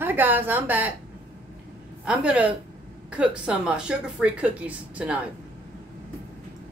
Hi guys, I'm back. I'm gonna cook some uh, sugar-free cookies tonight.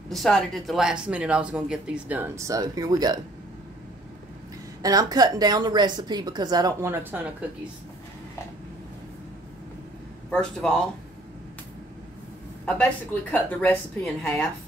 Decided at the last minute I was gonna get these done, so here we go. And I'm cutting down the recipe because I don't want a ton of cookies. First of all, I basically cut the recipe in half.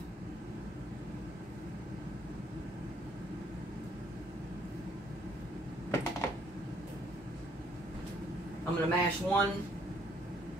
I'm going to mash one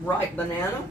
ripe banana.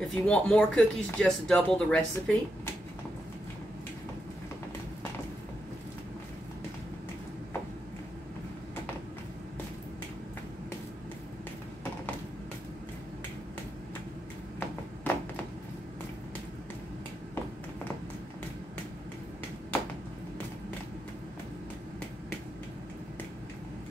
If you want more cookies, just double the recipe.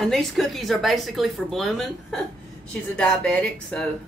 And these cookies are basically for Bloomin'. She's a diabetic, so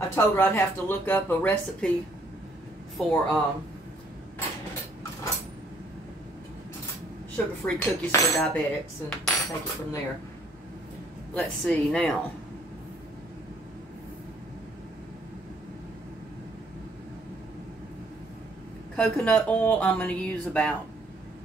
I told her I'd have to look up a recipe for um, sugar-free cookies for diabetics and take it from there. Let's see now. Coconut oil, I'm going to use about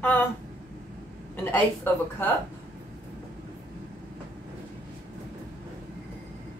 uh, an eighth of a cup.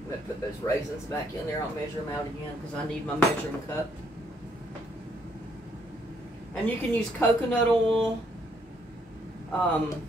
I'm going to put those raisins back in there. I'll measure them out again because I need my measuring cup. And you can use coconut oil, um,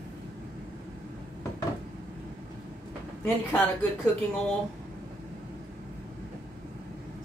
any kind of good cooking oil.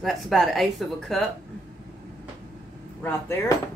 That's about an eighth of a cup right there.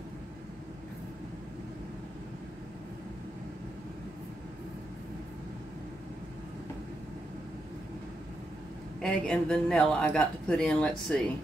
Egg and vanilla I got to put in, let's see,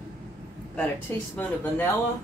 about a teaspoon of vanilla,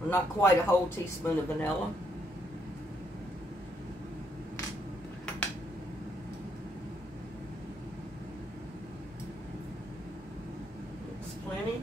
or not quite a whole teaspoon of vanilla. It's plenty.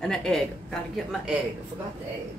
And an egg. Got to get my egg. I forgot the egg.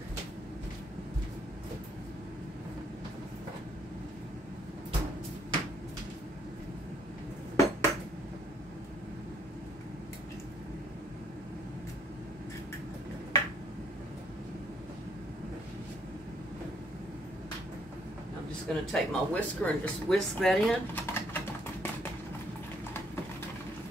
just going to take my whisker and just whisk that in.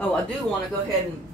Oh, I do want to go ahead and,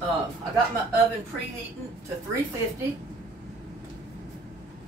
uh, I got my oven preheating to 350.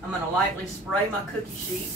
I'm going to lightly spray my cookie sheet.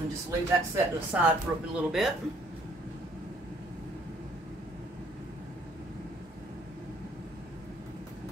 And just leave that setting aside for a little bit.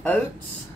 Oats.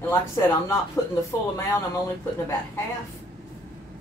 And like I said, I'm not putting the full amount. I'm only putting about half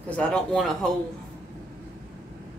because I don't want a whole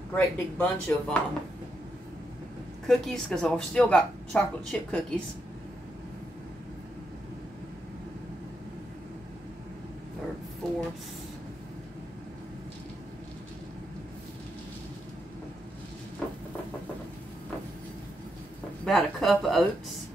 great big bunch of um, cookies because I've still got chocolate chip cookies. Third, fourth. About a cup of oats.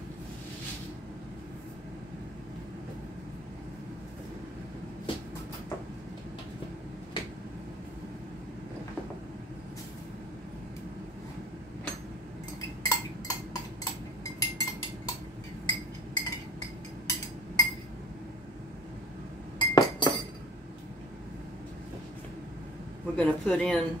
Put in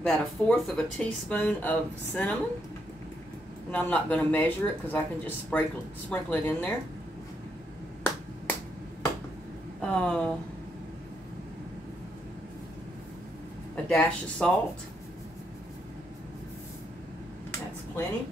about a fourth of a teaspoon of cinnamon. And I'm not going to measure it because I can just sprinkle, sprinkle it in there. Uh, a dash of salt. That's plenty.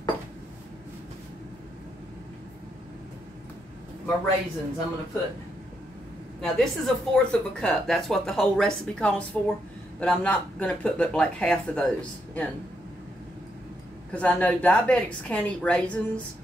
My raisins, I'm going to put, now this is a fourth of a cup. That's what the whole recipe calls for. But I'm not going to put but like half of those in. Because I know diabetics can't eat raisins.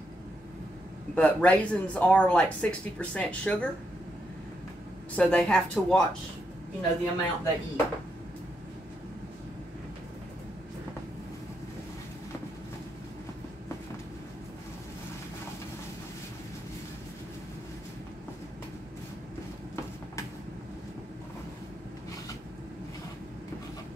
But raisins are like 60% sugar. So they have to watch, you know, the amount they eat.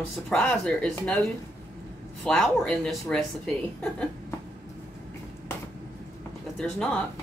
I'm surprised there is no flour in this recipe. but there's not.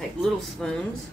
Take little spoons.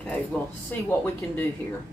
Okay, we'll see what we can do here.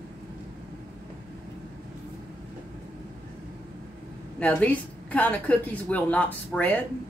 Now these kind of cookies will not spread.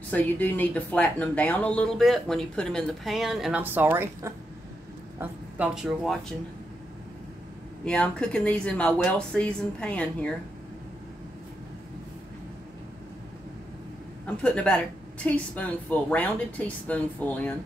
So you do need to flatten them down a little bit when you put them in the pan. And I'm sorry. I thought you were watching. Yeah, I'm cooking these in my well-seasoned pan here. I'm putting about a teaspoonful, rounded teaspoonful in.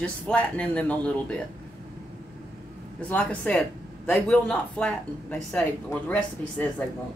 Just flattening them a little bit. Because like I said, they will not flatten, they say, or the recipe says they won't.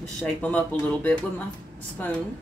Just shape them up a little bit with my spoon.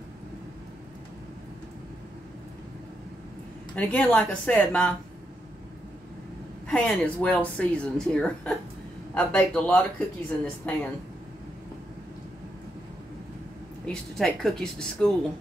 And again, like I said, my pan is well seasoned here. I've baked a lot of cookies in this pan. I used to take cookies to school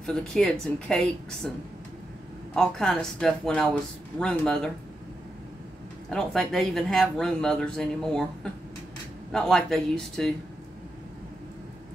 for the kids and cakes and all kind of stuff when I was room mother. I don't think they even have room mothers anymore. Not like they used to.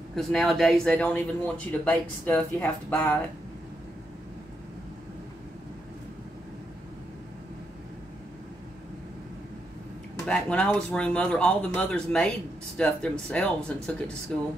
Because nowadays they don't even want you to bake stuff. You have to buy it. Back when I was room mother, all the mothers made stuff themselves and took it to school.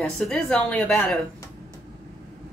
Yeah, so there's only about a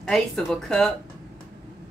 eighth of a cup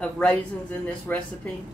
of raisins in this recipe.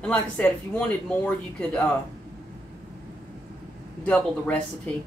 And like I said, if you wanted more, you could uh, double the recipe.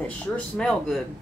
They sure smell good.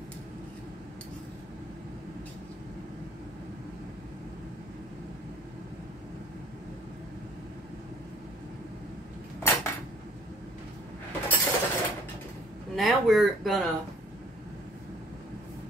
Now we're gonna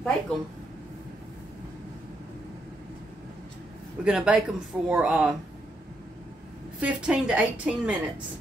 bake them. We're gonna bake them for uh, 15 to 18 minutes.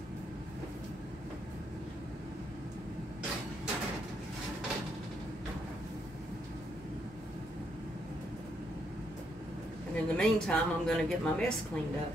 And in the meantime, I'm going to get my mess cleaned up.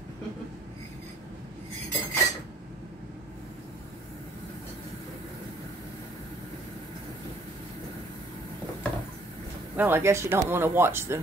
well, I guess you don't want to watch the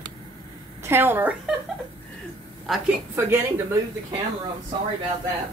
counter. I keep forgetting to move the camera. I'm sorry about that.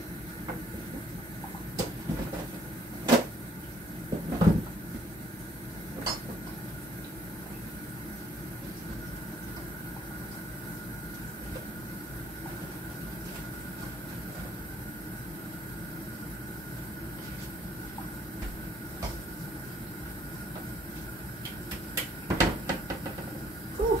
Whew.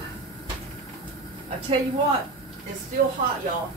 I tell you what, it's still hot, y'all.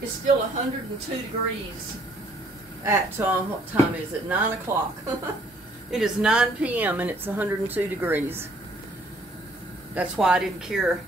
It's still 102 degrees at, uh, what time is it? 9 o'clock. it is 9 p.m. and it's 102 degrees. That's why I didn't care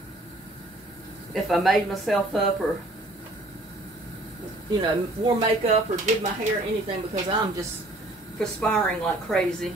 if I made myself up or, you know, wore makeup or did my hair or anything because I'm just perspiring like crazy.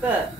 But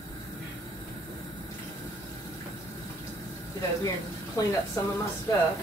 get over here and clean up some of my stuff.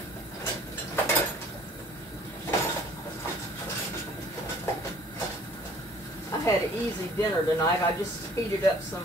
I had an easy dinner tonight. I just heated up some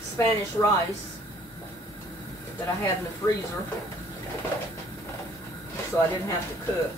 Spanish rice that I had in the freezer so I didn't have to cook.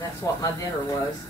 That's what my dinner was.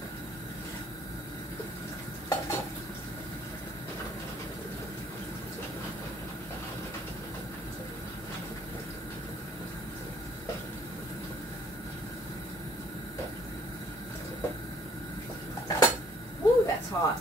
Woo, that's hot.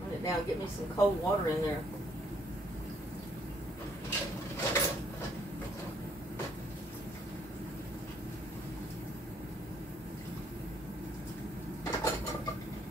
Run it down, get me some cold water in there.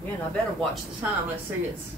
Yeah, and I better watch the time. Let's see, it's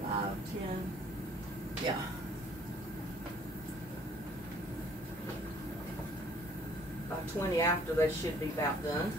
five, ten. Yeah. By twenty after, they should be about done.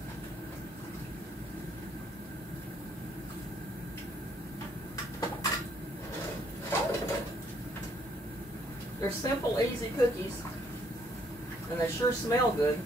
They're simple, easy cookies, and they sure smell good.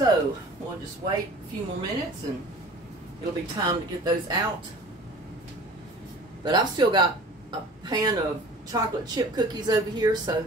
So, we'll just wait a few more minutes and it'll be time to get those out. But I've still got a pan of chocolate chip cookies over here, so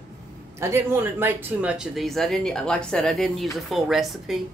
I didn't want to make too much of these. I didn't, like I said, I didn't use a full recipe.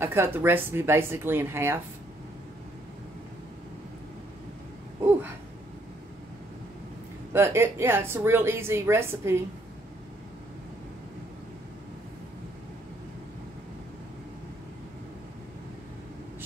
I cut the recipe basically in half. Ooh. But it, yeah, it's a real easy recipe.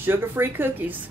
Sugar-free cookies.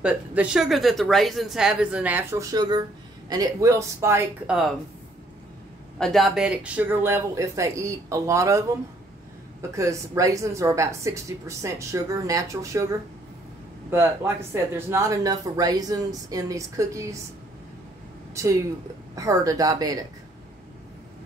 But the sugar that the raisins have is a natural sugar, and it will spike um, a diabetic sugar level if they eat a lot of them, because raisins are about 60% sugar, natural sugar. But like I said, there's not enough raisins in these cookies to hurt a diabetic.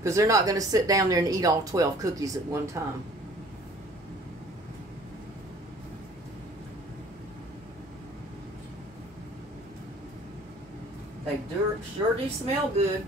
Because they're not going to sit down there and eat all 12 cookies at one time. They sure do smell good.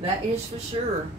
That is for sure.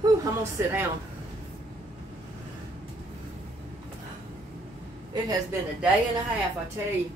Whew, I'm gonna sit down. It has been a day and a half, I tell you.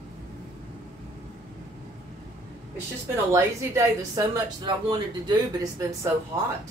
It's just been a lazy day. There's so much that I wanted to do, but it's been so hot.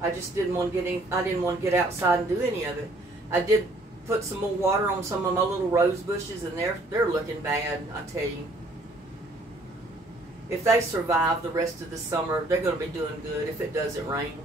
I just didn't want to get in, I didn't want to get outside and do any of it. I did put some more water on some of my little rose bushes, and they're they're looking bad. I tell you. If they survive the rest of the summer, they're going to be doing good. If it doesn't rain,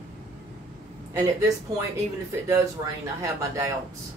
and at this point, even if it does rain, I have my doubts.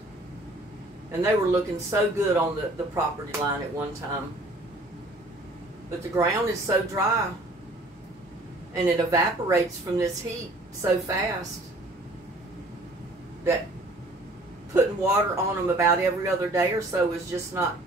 And they were looking so good on the, the property line at one time. But the ground is so dry and it evaporates from this heat so fast that putting water on them about every other day or so is just not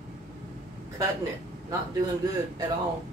cutting it, not doing good at all.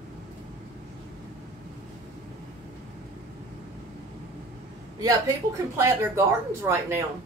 Yeah, people can plant their gardens right now.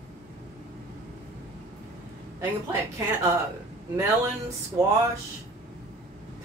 They can plant can, uh, melon, squash,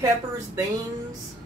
peppers, beans.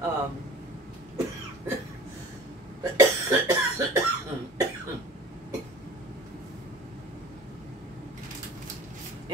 Um,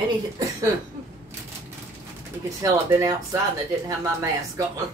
any, you can tell I've been outside and I didn't have my mask on.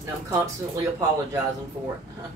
and I'm constantly apologizing for it.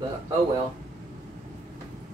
But oh well.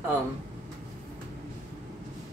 Um,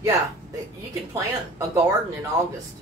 yeah, you can plant a garden in August.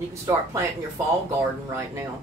You can start planting your fall garden right now.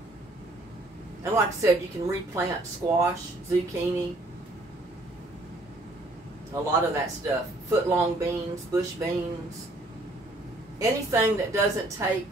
And like I said, you can replant squash, zucchini, a lot of that stuff. Foot long beans, bush beans, anything that doesn't take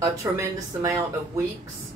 a tremendous amount of weeks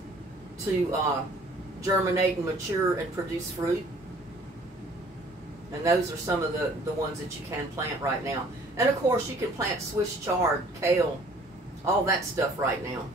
to uh, germinate and mature and produce fruit. And those are some of the, the ones that you can plant right now. And of course, you can plant Swiss chard, kale, all that stuff right now.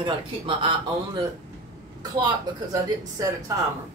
I got to keep my eye on the clock because I didn't set a timer.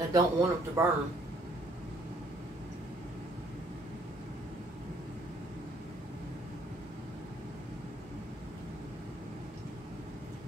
I don't want them to burn.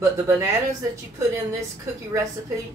But the bananas that you put in this cookie recipe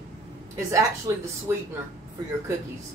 is actually the sweetener for your cookies.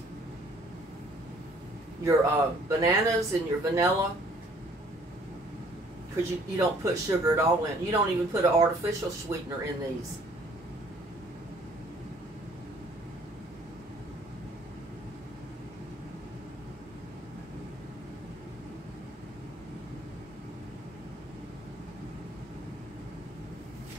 Your uh, bananas and your vanilla, because you, you don't put sugar at all in. You don't even put an artificial sweetener in these.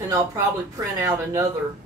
And I'll probably print out another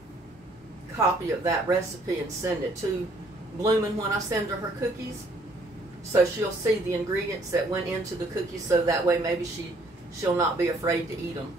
copy of that recipe and send it to Bloomin' when I send her her cookies. So she'll see the ingredients that went into the cookies so that way maybe she, she'll not be afraid to eat them.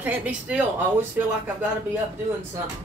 Can't be still. I always feel like I've got to be up doing something.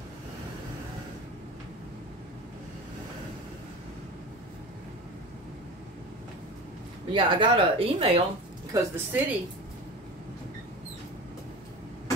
Yeah, I got an email because the city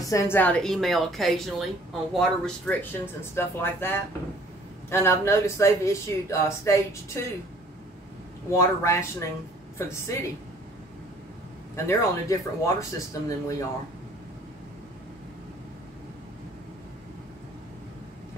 sends out an email occasionally on water restrictions and stuff like that. And I've noticed they've issued uh, stage two water rationing for the city. And they're on a different water system than we are.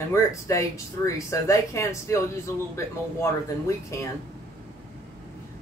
And we're at stage three, so they can still use a little bit more water than we can,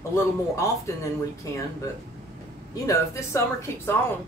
a little more often than we can, but you know, if this summer keeps on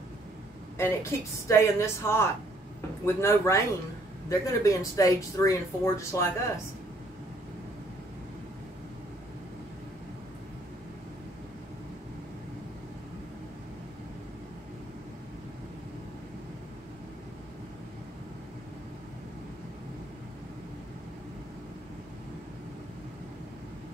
and it keeps staying this hot with no rain, they're going to be in stage three and four just like us.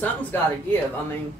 Something's got to give. I mean,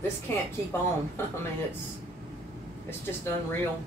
this can't keep on. I mean, it's it's just unreal.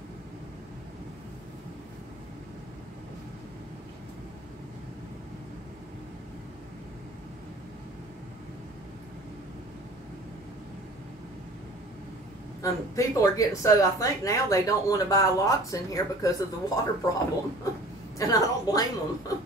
And people are getting so, I think now they don't want to buy lots in here because of the water problem. and I don't blame them.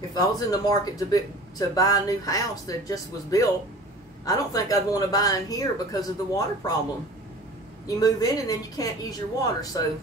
if I was in the market to, to buy a new house that just was built, I don't think I'd want to buy in here because of the water problem. You move in and then you can't use your water, so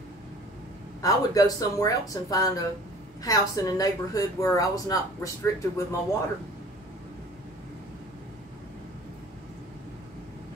I would go somewhere else and find a house in a neighborhood where I was not restricted with my water.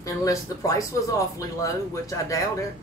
Unless the price was awfully low, which I doubt it.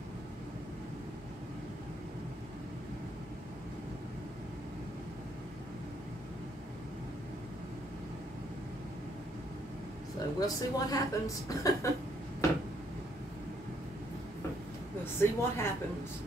So we'll see what happens. we'll see what happens.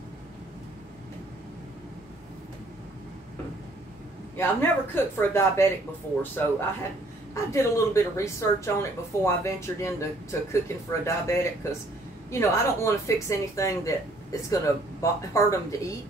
Yeah, I've never cooked for a diabetic before, so I had I did a little bit of research on it before I ventured into to cooking for a diabetic because, you know, I don't want to fix anything that is going to hurt them to eat.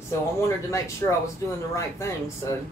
So I wanted to make sure I was doing the right thing. So.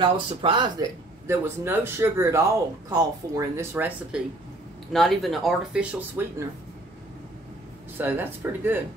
But I was surprised that there was no sugar at all called for in this recipe. Not even an artificial sweetener. So that's pretty good.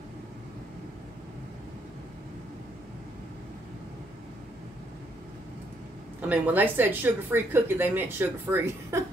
I mean, when they said sugar-free cookie, they meant sugar-free.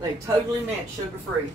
they totally meant sugar-free.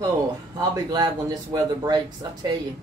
Oh, I'll be glad when this weather breaks, I tell you.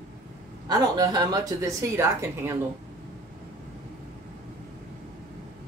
I don't know how much of this heat I can handle.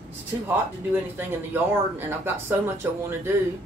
It's too hot to do anything in the yard, and I've got so much I want to do.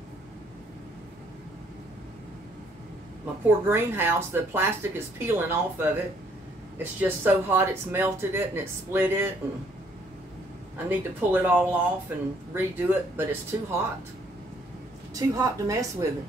My poor greenhouse, the plastic is peeling off of it. It's just so hot it's melted it and it split it, and I need to pull it all off and redo it, but it's too hot. Too hot to mess with it.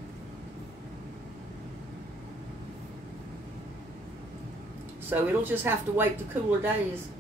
So it'll just have to wait to cooler days.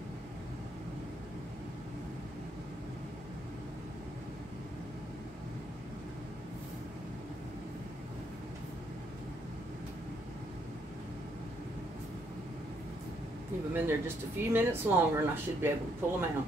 Leave them in there just a few minutes longer and I should be able to pull them out.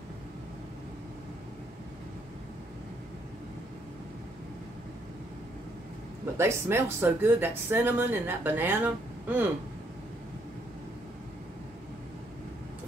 But they smell so good, that cinnamon and that banana. Mmm.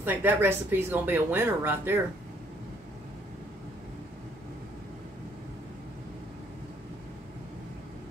Think that recipe is going to be a winner right there.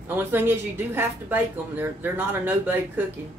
Only thing is, you do have to bake them. They're they're not a no bake cookie.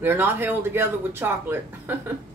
They're not held together with chocolate.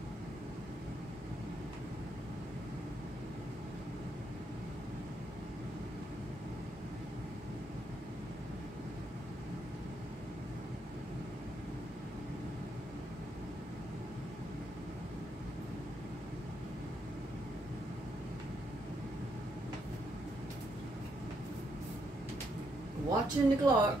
watching the clock.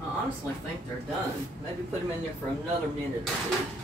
I honestly think they're done. Maybe put them in there for another minute or two.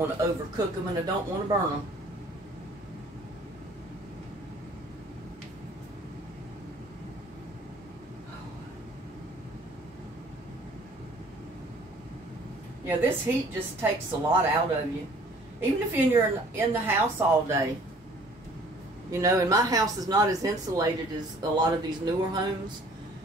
Want to overcook them and I don't want to burn them. Yeah, this heat just takes a lot out of you. Even if you're in the house all day. You know, and my house is not as insulated as a lot of these newer homes.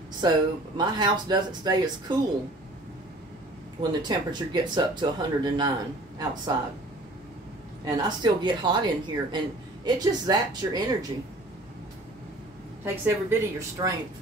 So my house doesn't stay as cool when the temperature gets up to 109 outside. And I still get hot in here. And it just zaps your energy. Takes every bit of your strength.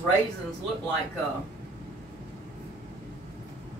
Raisins look like, uh,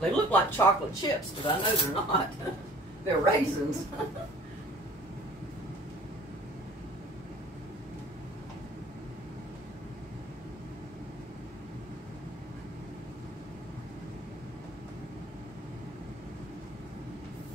they look like chocolate chips, but I know they're not. they're raisins.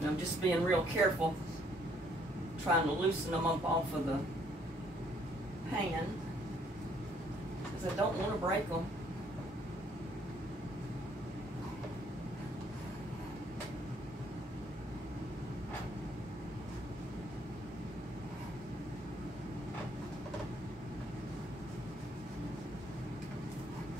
and I'm just being real careful, trying to loosen them up off of the pan because I don't want to break them.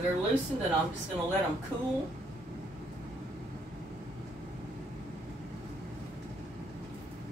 They're loosened and I'm just going to let them cool.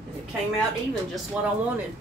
And it came out even just what I wanted.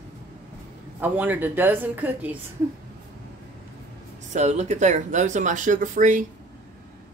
I wanted a dozen cookies. so look at there. Those are my sugar-free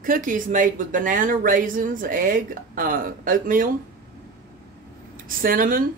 cookies made with banana, raisins, egg, uh, oatmeal, cinnamon,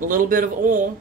a little bit of oil.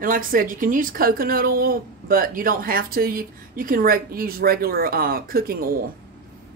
And like I said, you can use coconut oil, but you don't have to. You, you can reg use regular uh, cooking oil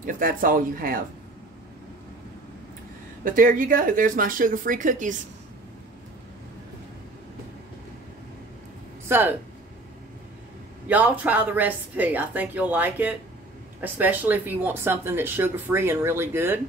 if that's all you have. But there you go. There's my sugar-free cookies. So, y'all try the recipe. I think you'll like it, especially if you want something that's sugar-free and really good.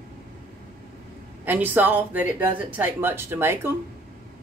And you saw that it doesn't take much to make them.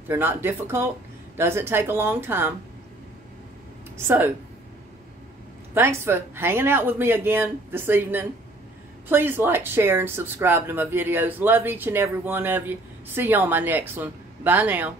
They're not difficult. Doesn't take a long time. So, thanks for hanging out with me again this evening. Please like, share, and subscribe to my videos. Love each and every one of you. See you on my next one. Bye now.